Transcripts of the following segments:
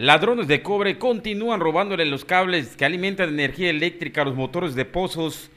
Ladrones de cobre continúan robándole los cables que alimentan energía eléctrica a los motores de pozos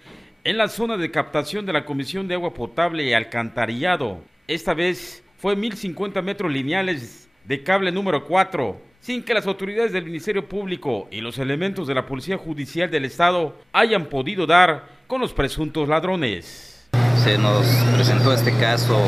en la zona de captación de la Comisión de Agua Potable y Alcantarillado. Esta vez fue 1050 metros lineales de cable número 4, sin que las autoridades del Ministerio Público y los elementos de la Policía Judicial del Estado hayan podido dar con los presuntos ladrones. Se nos presentó este caso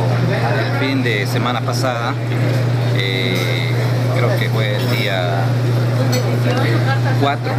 el fin de semana pasada. Eh, creo que fue el día 4,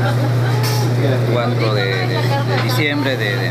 4 de, diciembre, de,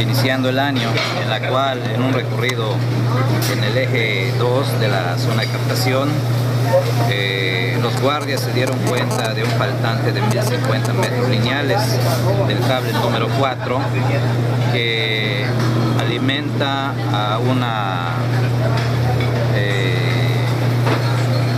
iniciando el año, en la cual en un recorrido en el eje 2 de la zona de captación, eh, los guardias se dieron cuenta de un faltante de 1050 metros lineales del cable número 4 que alimenta a una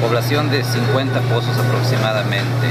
población de 50 pozos aproximadamente.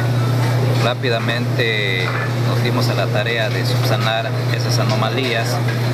Rápidamente nos dimos a la tarea de subsanar esas anomalías,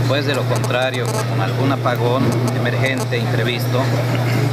pues de lo contrario, con algún apagón emergente imprevisto,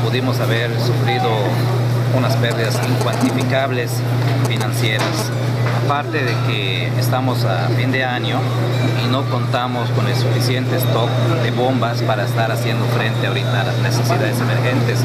pudimos haber sufrido unas pérdidas incuantificables financieras. Aparte de que estamos a fin de año y no contamos con el suficiente stock de bombas para estar haciendo frente ahorita a las necesidades emergentes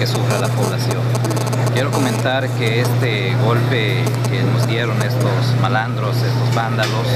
que sufre la población. Quiero comentar que este golpe que nos dieron estos malandros, estos vándalos,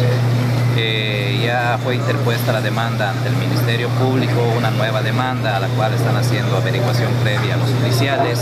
eh, ya fue interpuesta la demanda ante el Ministerio Público, una nueva demanda a la cual están haciendo averiguación previa a los judiciales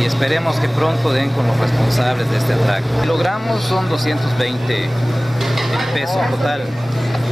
y esperemos que pronto den con los responsables de este atraco. logramos son 220 pesos total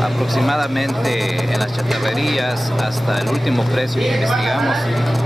aproximadamente en las chatarrerías hasta el último precio que investigamos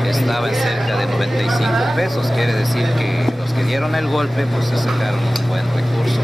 estaba en cerca de 95 pesos, quiere decir que los que dieron el golpe pues se sacaron un buen recurso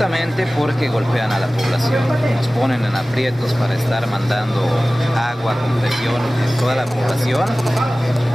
justamente porque golpean a la población, nos ponen en aprietos para estar mandando agua con presión en toda la población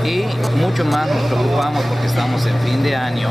y mucho más nos preocupamos porque estamos en fin de año,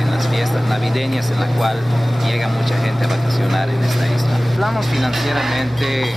en las fiestas navideñas en la cual llega mucha gente a vacacionar en esta isla. Hablamos financieramente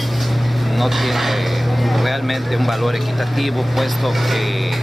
no tiene realmente un valor equitativo puesto que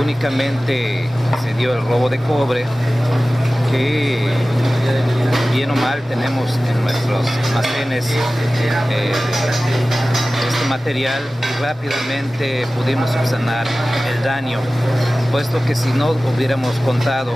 únicamente se dio el robo de cobre que bien o mal tenemos en nuestros almacenes eh, este material y rápidamente pudimos subsanar el daño, puesto que si no hubiéramos contado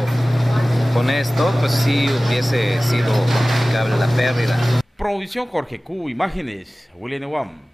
con esto, pues sí hubiese sido complicable la pérdida. Provisión Jorge Q, imágenes, William Wam.